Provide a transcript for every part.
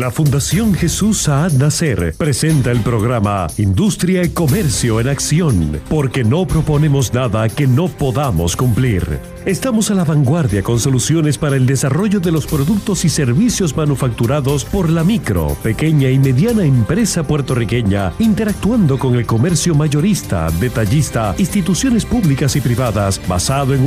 La Fundación Jesús Saad Nacer presenta el programa Industria y Comercio en Acción, porque no proponemos nada que no podamos cumplir. Estamos a la vanguardia con soluciones para el desarrollo de los productos y servicios manufacturados por la micro, pequeña y mediana empresa puertorriqueña, interactuando con el comercio mayorista, detallista, instituciones públicas y privadas, basado en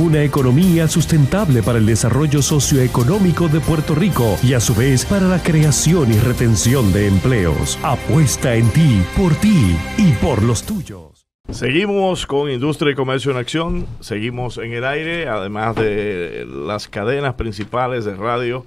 una economía sustentable para el desarrollo socioeconómico de Puerto Rico y a su vez para la creación y retención de empleos. Apuesta en ti, por ti y por los tuyos. Seguimos con Industria y Comercio en Acción, seguimos en el aire, además de las cadenas principales de radio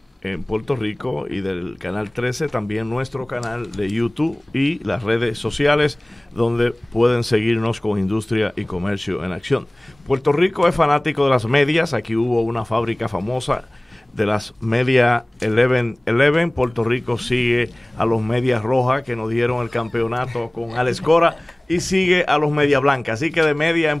en Puerto Rico y del canal 13, también nuestro canal de YouTube y las redes sociales donde pueden seguirnos con Industria y Comercio en Acción. Puerto Rico es fanático de las medias, aquí hubo una fábrica famosa de las Media 11-11. Puerto Rico sigue a los Medias Rojas que nos dieron el campeonato con Alex Cora y sigue a los Media Blancas. Así que de media en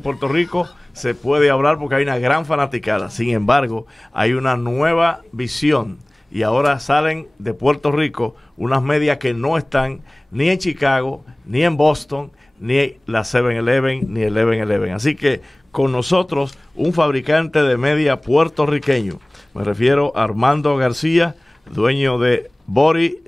Puerto Rico se puede hablar porque hay una gran fanaticada. Sin embargo, hay una nueva visión y ahora salen de Puerto Rico unas medias que no están ni en Chicago, ni en Boston, ni la 7-Eleven, ni el 11-11. Así que con nosotros un fabricante de media puertorriqueño me refiero a Armando García, dueño de Body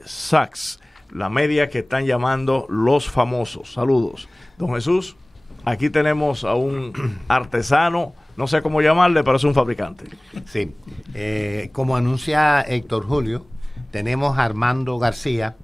Sacks, la media que están llamando los famosos. Saludos. Don Jesús, aquí tenemos a un artesano, no sé cómo llamarle, pero es un fabricante. Sí, eh, como anuncia Héctor Julio, tenemos a Armando García,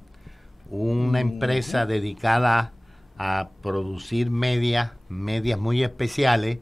una empresa dedicada a producir medias, medias muy especiales,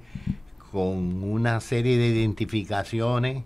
con una serie de identificaciones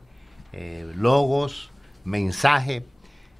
eh, logos, mensajes.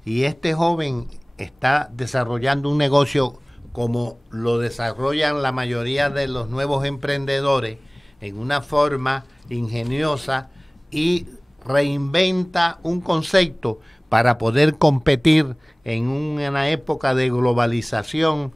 Y este joven está desarrollando un negocio como lo desarrollan la mayoría de los nuevos emprendedores, en una forma ingeniosa y reinventa un concepto para poder competir en una época de globalización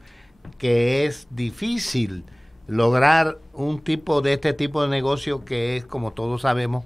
que es difícil lograr un tipo de este tipo de negocio que es, como todos sabemos,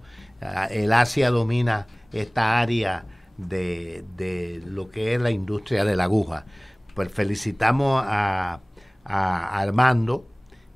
el Asia domina esta área de, lo que es la industria de la aguja. Pues felicitamos a, Armando,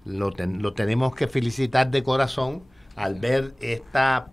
lo, lo tenemos que felicitar de corazón al ver esta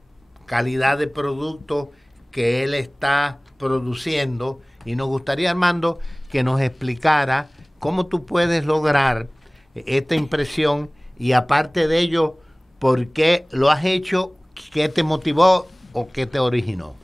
calidad de producto que él está produciendo y nos gustaría Armando que nos explicara cómo tú puedes lograr esta impresión y aparte de ello, por qué lo has hecho ¿Qué te motivó o qué te originó?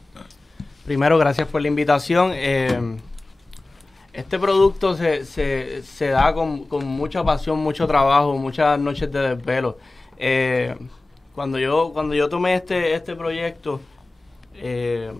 Primero, gracias por la invitación. Eh, este producto se, se, da con, mucha pasión, mucho trabajo, muchas noches de desvelo. Eh, cuando yo cuando yo tomé este este proyecto, eh,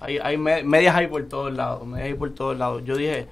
hay, hay medias hay por todos lados, medias hay por todos lados. Yo dije,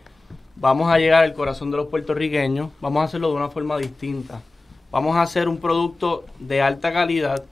vamos a llegar al corazón de los puertorriqueños, vamos a hacerlo de una forma distinta. Vamos a hacer un producto de alta calidad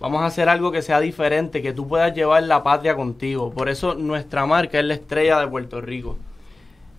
Vamos a hacer algo que sea diferente, que tú puedas llevar la patria contigo. Por eso nuestra marca es la estrella de Puerto Rico.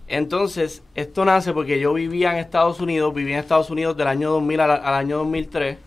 Entonces, esto nace porque yo vivía en Estados Unidos, vivía en Estados Unidos del año 2000 al, año 2003.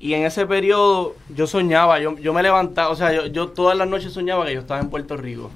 Y en ese periodo yo soñaba, yo, yo me levantaba, o sea, yo, yo, todas las noches soñaba que yo estaba en Puerto Rico.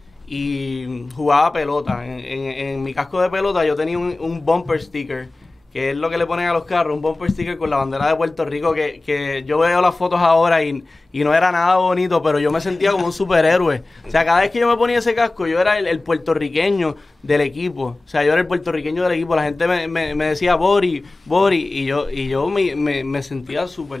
Y jugaba pelota. En, mi casco de pelota yo tenía un, un bumper sticker que es lo que le ponen a los carros, un bumper sticker con la bandera de Puerto Rico, que, que yo veo las fotos ahora y, y, no era nada bonito, pero yo me sentía como un superhéroe. O sea, cada vez que yo me ponía ese casco, yo era el, puertorriqueño del equipo. O sea, yo era el puertorriqueño del equipo. La gente me, me, decía, Bori, Bori, y yo, y yo me, me, sentía súper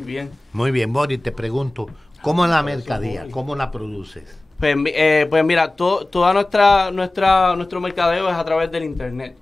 bien. Muy bien, Bori, te pregunto, ¿cómo es la mercadía? ¿Cómo la produces? Pues, eh, pues mira, toda nuestra, nuestra, nuestro mercadeo es a través del internet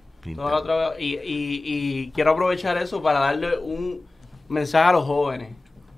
y, quiero aprovechar eso para darle un mensaje a los jóvenes.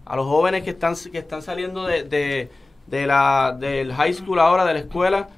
A los jóvenes que están, que están saliendo de, la, del high school ahora, de la escuela,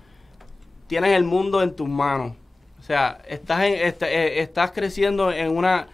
tienes el mundo en tus manos. O sea, estás, en, eh, estás creciendo en, una,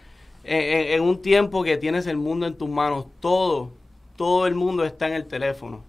en, un tiempo que tienes el mundo en tus manos. Todo, todo el mundo está en el teléfono.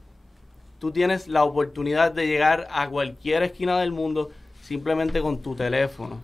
Tú tienes la oportunidad de llegar a cualquier esquina del mundo simplemente con tu teléfono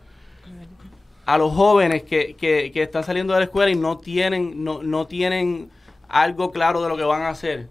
a los jóvenes que, que, están saliendo de la escuela y no tienen, no, no tienen algo claro de lo que van a hacer,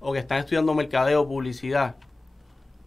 o que están estudiando mercadeo, publicidad,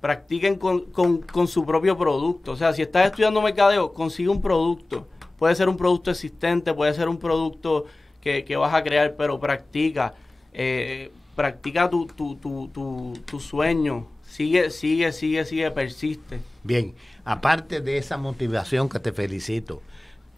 practiquen con, con, con, su propio producto. O sea, si estás estudiando mercadeo, consigue un producto. Puede ser un producto existente, puede ser un producto que, que vas a crear, pero practica. Eh, practica tu, tu, tu, tu, tu sueño. Sigue, sigue, sigue, sigue, persiste. Bien, aparte de esa motivación que te felicito,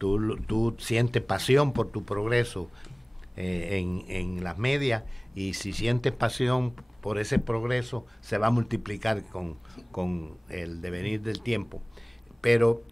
tú, tú sientes pasión por tu progreso eh, en, en las medias y si sientes pasión por ese progreso se va a multiplicar con, con el devenir del tiempo. Pero,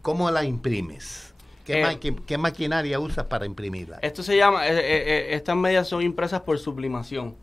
¿cómo la imprimes? ¿Qué, Eh, ¿Qué, maquinaria usas para imprimirla? Esto se llama, eh, eh, estas medias son impresas por sublimación.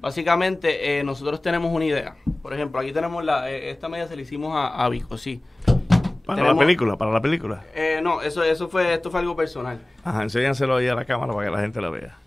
Básicamente, eh, nosotros tenemos una idea. Por ejemplo, aquí tenemos la, esta media se la hicimos a, a. Para Tenemos- la película, para la película. Eh, no, eso, eso fue, esto fue algo personal. Ajá, enséñanselo ahí a la cámara para que la gente la vea.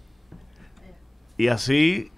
Y así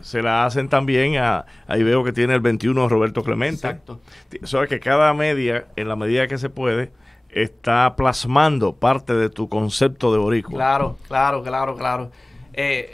se la hacen también a, ahí veo que tiene el 21 Roberto Clemente. Exacto. Sabes que cada media, en la medida que se puede, está plasmando parte de tu concepto de boricua. Claro, claro, claro, claro. Eh,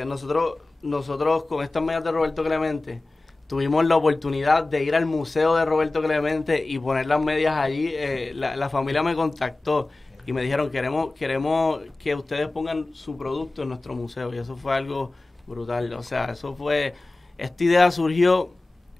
eh, nosotros, nosotros con estas medias de Roberto Clemente tuvimos la oportunidad de ir al museo de Roberto Clemente y poner las medias allí. Eh, la, la familia me contactó y me dijeron queremos, queremos que ustedes pongan su producto en nuestro museo y eso fue algo brutal. O sea, eso fue, esta idea surgió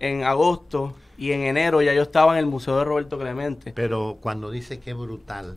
en agosto y en enero ya yo estaba en el museo de Roberto Clemente. Pero cuando dice que es brutal,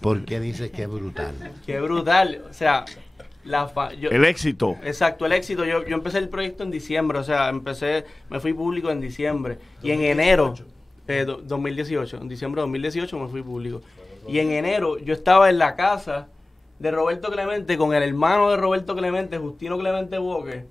¿por qué dice que es brutal? Qué brutal. O sea, la fa- yo- El éxito. Exacto, el éxito. Yo, yo empecé el proyecto en diciembre, o sea, empecé, me fui público en diciembre. Y en enero, eh, do- 2018, en diciembre de 2018 me fui público. Y en enero yo estaba en la casa de Roberto Clemente con el hermano de Roberto Clemente, Justino Clemente Walker,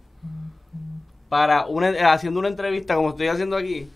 para una, haciendo una entrevista como estoy haciendo aquí,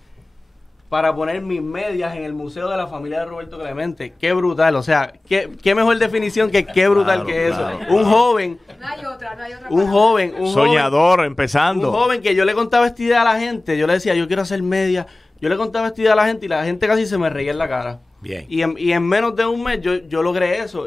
para poner mis medias en el museo de la familia de Roberto Clemente. Qué brutal, o sea, qué, qué mejor definición que qué brutal Claro, que eso. claro, un joven, No hay otra, no hay otra. un joven, un joven, Soñador, empezando. un joven que yo le contaba esta idea a la gente, yo le decía, yo quiero hacer media, yo le contaba esta idea a la gente y la gente casi se me reía en la cara. Bien. Y en, y en menos de un mes yo, yo logré eso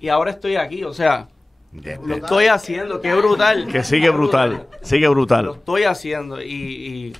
y ahora estoy aquí, o sea, lo estoy haciendo, qué brutal. Que sigue brutal. Sigue Lo brutal. estoy haciendo y, y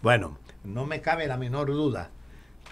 Bueno, no me cabe la menor duda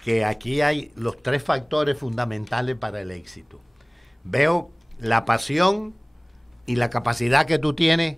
que aquí hay los tres factores fundamentales para el éxito. Veo la pasión y la capacidad que tú tienes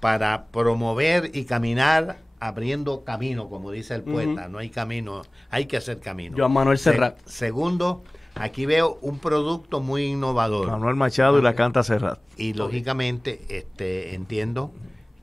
para promover y caminar abriendo camino, como dice el poeta. No hay camino, hay que hacer camino. Joan Manuel Se- Serrat. segundo, aquí veo un producto muy innovador. Manuel Machado y la canta Serrat. y lógicamente este entiendo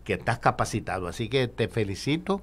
que estás capacitado así que te felicito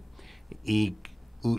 y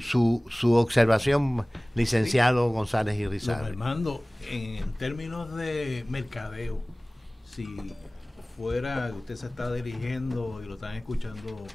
su, su observación licenciado González y Rizal. Armando, en términos de mercadeo, si fuera que usted se está dirigiendo y lo están escuchando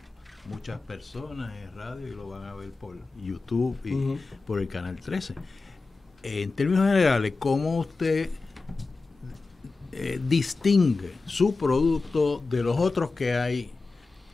muchas personas en radio y lo van a ver por YouTube y por el canal 13. En términos generales, ¿cómo usted eh, distingue su producto de los otros que hay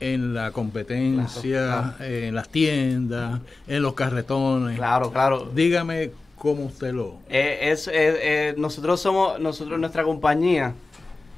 en la competencia, en las tiendas, en los carretones? claro, claro. Dígame cómo usted lo... Eh, es, eh, eh, nosotros somos, nosotros nuestra compañía,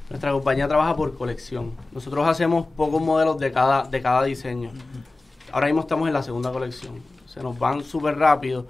nuestra compañía trabaja por colección. Nosotros hacemos pocos modelos de cada, de cada diseño. Ahora mismo estamos en la segunda colección. Se nos van súper rápido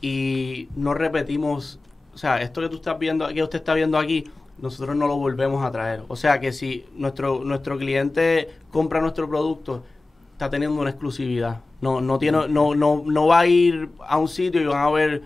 y no repetimos, o sea, esto que tú estás viendo, que usted está viendo aquí, nosotros no lo volvemos a traer. O sea que si nuestro, nuestro cliente compra nuestro producto, está teniendo una exclusividad. No, no tiene, no, no, no va a ir a un sitio y van a ver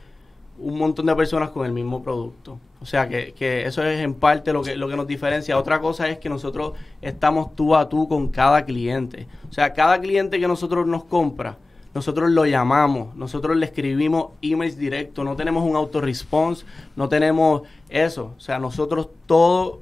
un montón de personas con el mismo producto. O sea que, que eso es en parte lo que, lo que nos diferencia. Otra cosa es que nosotros estamos tú a tú con cada cliente. O sea, cada cliente que nosotros nos compra, nosotros lo llamamos, nosotros le escribimos emails directos, no tenemos un autorresponse, no tenemos eso. O sea, nosotros todo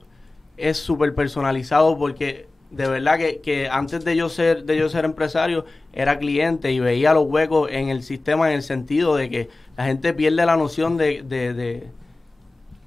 es súper personalizado porque de verdad que, que antes de yo ser de yo ser empresario era cliente y veía los huecos en el sistema en el sentido de que la gente pierde la noción de, de- de-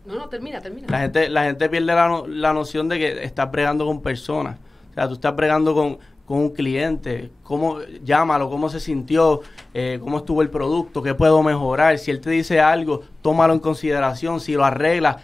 No, no, termina, termina. la gente la gente pierde la, no- la noción de que estás bregando con personas o sea tú estás bregando con, con un cliente cómo llámalo cómo se sintió eh, cómo estuvo el producto qué puedo mejorar. Si él te dice algo tómalo en consideración. Si lo arreglas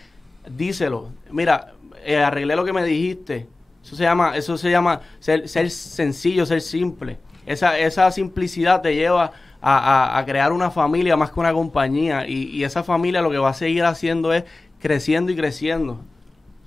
díselo. Mira eh, arreglé lo que me dijiste. Eso se llama eso se llama ser, sencillo ser simple. Esa, esa simplicidad te lleva a, a- a crear una familia más que una compañía. Y, y esa familia lo que va a seguir haciendo es creciendo y creciendo.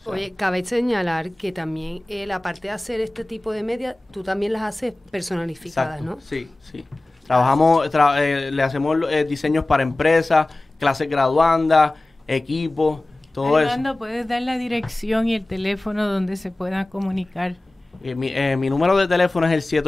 O sea, Oye, cabe señalar que también, eh, aparte de hacer este tipo de medias, tú también las haces personalificadas, Exacto, ¿no? Sí, sí. Trabajamos, tra- eh, le hacemos eh, diseños para empresas, clases graduandas, equipos, todo eso. ¿puedes dar la dirección y el teléfono donde se puedan comunicar? Eh, mi, eh, mi número de teléfono es el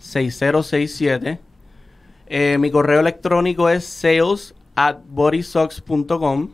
787-362-6067. Eh, mi correo electrónico es sales at bodysocks.com.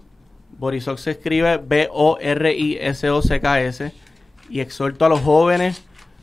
Bodysocks se escribe B-O-R-I-S-O-C-K-S. Y exhorto a los jóvenes,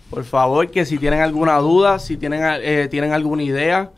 por favor, que si tienen alguna duda, si tienen, eh, tienen alguna idea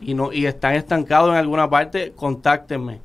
y, no, y están estancados en alguna parte, contáctenme.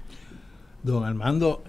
Don Armando,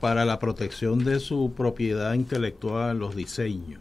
para la protección de su propiedad intelectual, los diseños,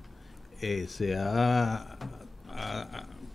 eh, ¿se ha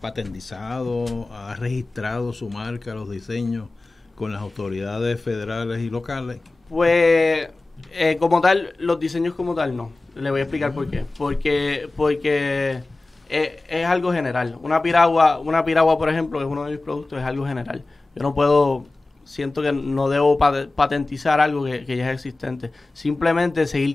patentizado, ha registrado su marca, los diseños, con las autoridades federales y locales? Pues, eh, como tal, los diseños como tal no. Le voy a explicar por qué. Porque, porque eh, es algo general. Una piragua, una piragua, por ejemplo, es uno de mis productos, es algo general. Yo no puedo, siento que no debo pate- patentizar algo que, ya es existente. Simplemente seguir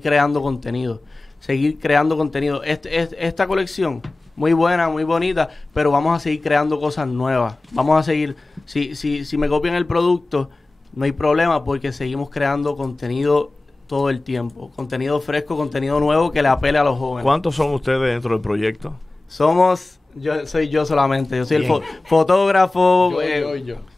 creando contenido. Seguir creando contenido. Este- es- esta colección, muy buena, muy bonita, pero vamos a seguir creando cosas nuevas. Vamos a seguir, si, si, si me copian el producto, no hay problema porque seguimos creando contenido todo el tiempo. Contenido fresco, contenido nuevo que le apele a los jóvenes. ¿Cuántos son ustedes dentro del proyecto? Somos, yo soy yo solamente, yo soy el fo- fotógrafo, Yo, eh, yo,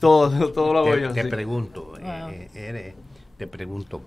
todo, todo lo hago yo. te sí. pregunto, eh, eh, eres- te pregunto,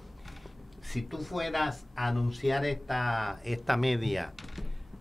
si tú fueras a anunciar esta, esta media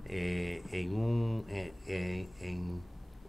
eh, en, un, eh, eh, en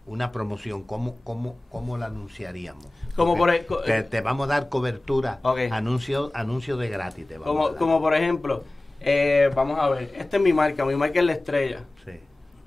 una promoción, ¿cómo, cómo, cómo la anunciaríamos? Como por e- co- te, te vamos a dar cobertura, Ok. anuncio, anuncio de gratis. Te vamos Como, como por ejemplo, eh, vamos a ver, esta es mi marca, mi marca es la estrella. Sí.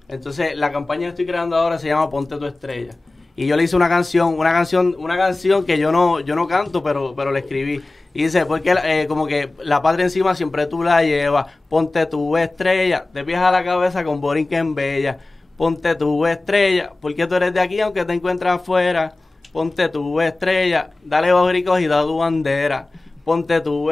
Entonces, la campaña que estoy creando ahora se llama Ponte tu estrella. Y yo le hice una canción, una canción, una canción que yo no, yo no canto, pero, pero le escribí. Y dice, porque eh, como que la patria encima siempre tú la llevas, ponte tu estrella, de pies a la cabeza con Borinquen Bella, ponte tu estrella, porque tú eres de aquí aunque te encuentras afuera, ponte tu estrella, dale bóricos y da tu bandera, ponte tu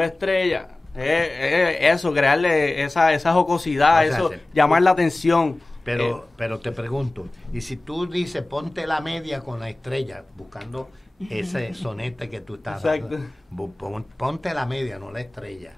estrella. Eh, eh, eso, crearle esa, esa jocosidad, O sea, eso, se- llamar la atención. Pero, Eh, pero te pregunto, y si tú dices ponte la media con la estrella, buscando ese sonete que tú estás Exacto. dando, ponte la media, no la estrella.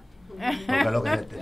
Porque lo que tú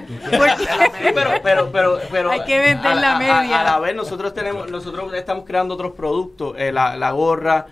pero, pero, pero, pero Hay que vender a, la media. A, a la vez nosotros tenemos, nosotros estamos creando otros productos, eh, la, la gorra,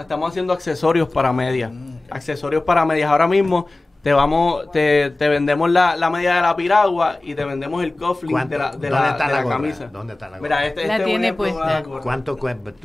estamos haciendo accesorios para medias, accesorios para medias. Ahora mismo te vamos, te, te vendemos la, la media de la piragua y te vendemos el cufflink ¿Cuánto- de la, de dónde la, está de la la gorra? camisa. ¿Dónde está la gorra? Mira, este, La este es un tiene puesta. ¿Cuánto,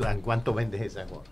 en vendes esa gorra?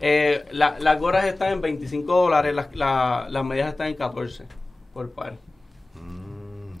Eh, la- las gorras están en 25 dólares, las, la- las medias están en 14 por par.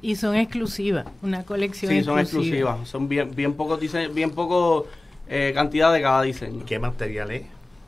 Y son exclusivas, una colección Sí, son exclusiva. exclusivas. Son bien, bien pocos diseños, bien poco eh, cantidad de cada diseño. ¿Qué material es?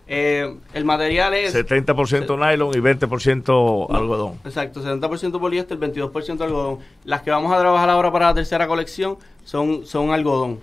Eh, el material es 70% nylon y 20% algodón. exacto, 70% poliéster, 22% algodón. Las que vamos a trabajar ahora para la tercera colección son, son algodón.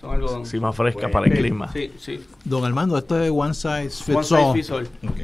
Son algodón. Sí, más fresca Bueno. para el clima. Sí, sí. Don Armando, esto es one size fits One size all. fits all. Ok.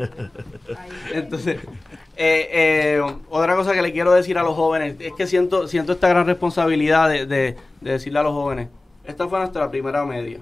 Entonces, eh, eh, otra cosa que le quiero decir a los jóvenes es que siento, siento esta gran responsabilidad de, de- de decirle a los jóvenes, esta fue nuestra primera media.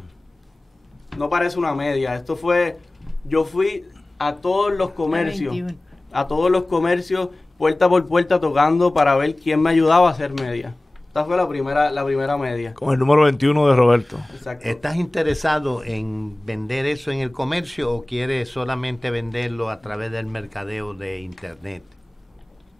No parece una media, esto fue, yo fui a todos los comercios, 21. a todos los comercios, puerta por puerta tocando para ver quién me ayudaba a hacer media. Esta fue la primera, la primera media. Con el número 21 de Roberto. Exacto. ¿Estás interesado en vender eso en el comercio o quieres solamente venderlo a través del mercadeo de internet?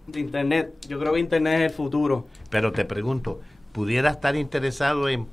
De internet, yo creo que internet es el futuro. Pero te pregunto, ¿pudiera estar interesado en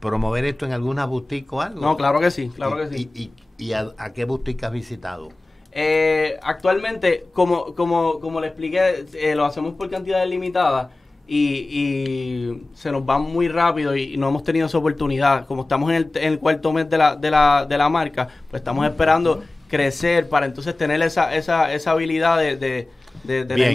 promover esto en alguna boutique o algo? No, claro que sí, claro ¿Y- que sí. ¿Y, y, y a, a qué boutique has visitado? Eh, actualmente, como, como, como le expliqué, eh, lo hacemos por cantidades limitadas y, y se nos va muy rápido y, no hemos tenido esa oportunidad. Como estamos en el, en el cuarto mes de la, de, la, de la marca, pues estamos esperando crecer para entonces tener esa, esa, esa habilidad de, de, de, de Bien. la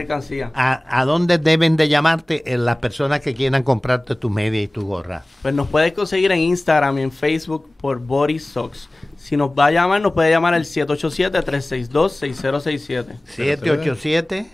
mercancía. ¿A, a dónde deben de llamarte eh, las personas que quieran comprarte tu media y tu gorra? Pues nos puedes conseguir en Instagram y en Facebook por Body Socks. Si nos va a llamar, nos puede llamar al 787-362-6067. 787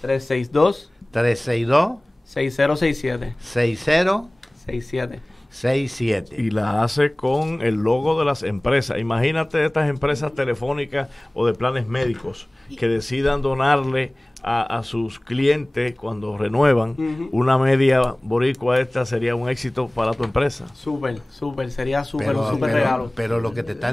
362 362 6067 6067 67. Y la hace con el logo de las empresas. Imagínate estas empresas telefónicas o de planes médicos que decidan donarle a, a sus clientes cuando renuevan una media boricua esta sería un éxito para tu empresa. Súper, súper. Sería súper, pero, un súper pero- regalo. pero lo que te está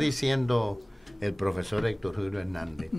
diciendo el profesor Héctor Julio Hernández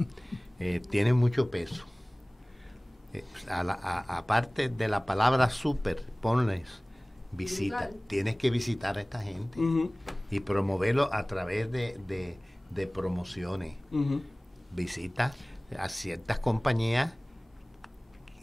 eh, tiene mucho peso. Eh, a la- a- aparte de la palabra super, ponles visita. Tienes que visitar a esta gente y promoverlo a través de, de- de promociones. ujú. Visita a ciertas compañías.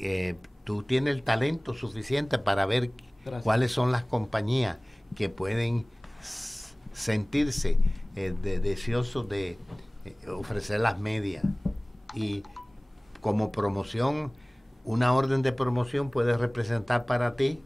eh, tú tienes el talento suficiente para ver Gracias. cuáles son las compañías que pueden sentirse eh, de- deseosos de eh, ofrecer las medias. Y como promoción, una orden de promoción puede representar para ti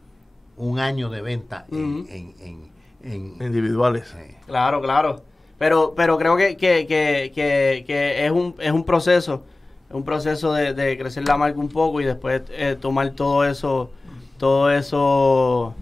un año de venta en- en, en- en- Individuales. eh, Claro, claro. Pero, pero creo que, que, que, que, que es, un, es un proceso, es un proceso de, de crecer la marca un poco y después eh, tomar todo eso, todo eso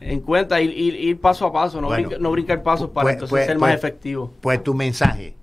en cuenta y ir, ir paso a paso, no, Bueno. brinca- no brincar pasos para Pues- entonces pues- ser más pues- efectivo. Pues tu mensaje,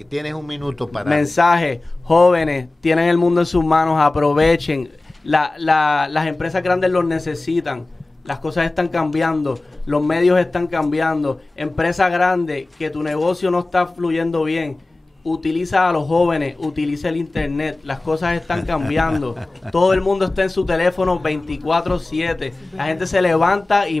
tienes un minuto para... Mensaje, jóvenes, tienen el mundo en sus manos, aprovechen. La, la- las empresas grandes los necesitan. Las cosas están cambiando, los medios están cambiando. Empresa grande, que tu negocio no está fluyendo bien, utiliza a los jóvenes, utiliza el internet. Las cosas están cambiando. Todo el mundo está en su teléfono 24/7. La gente se levanta y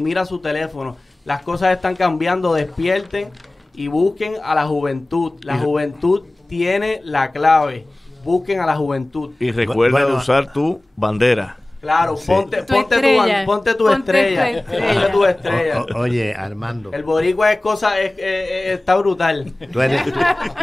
mira su teléfono. Las cosas están cambiando, despierten y busquen a la juventud. La juventud tiene la clave. Busquen a la juventud. Y recuerda Bueno, de usar tu bandera. Claro, Sí. ponte, Tu ponte, tu, estrella. ponte tu estrella. Ponte tu estrella. O- o- oye, Armando, El boricua es cosa, es, es- es- está brutal. tú eres, tú,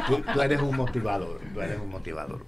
tú- tú eres un motivador, tú eres un motivador.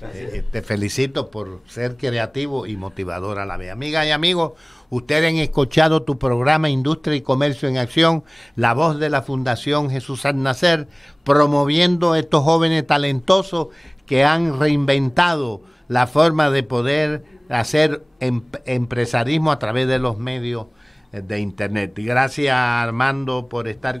Eh, eh, te felicito por ser creativo y motivador a la vez. Amigas y amigos, ustedes han escuchado tu programa Industria y Comercio en Acción, la voz de la Fundación Jesús al Nacer, promoviendo a estos jóvenes talentosos que han reinventado la forma de poder hacer em- empresarismo a través de los medios eh, de Internet. Y gracias Armando por estar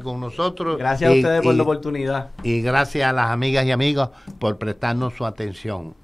con nosotros. Gracias a ustedes por y- la oportunidad. y gracias a las amigas y amigos por prestarnos su atención.